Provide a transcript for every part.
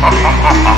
ha ha ha ha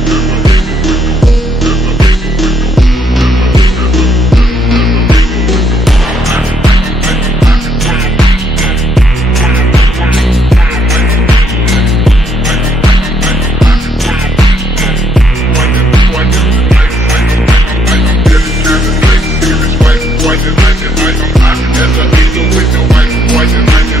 I'm hot as a angel with the white, white and.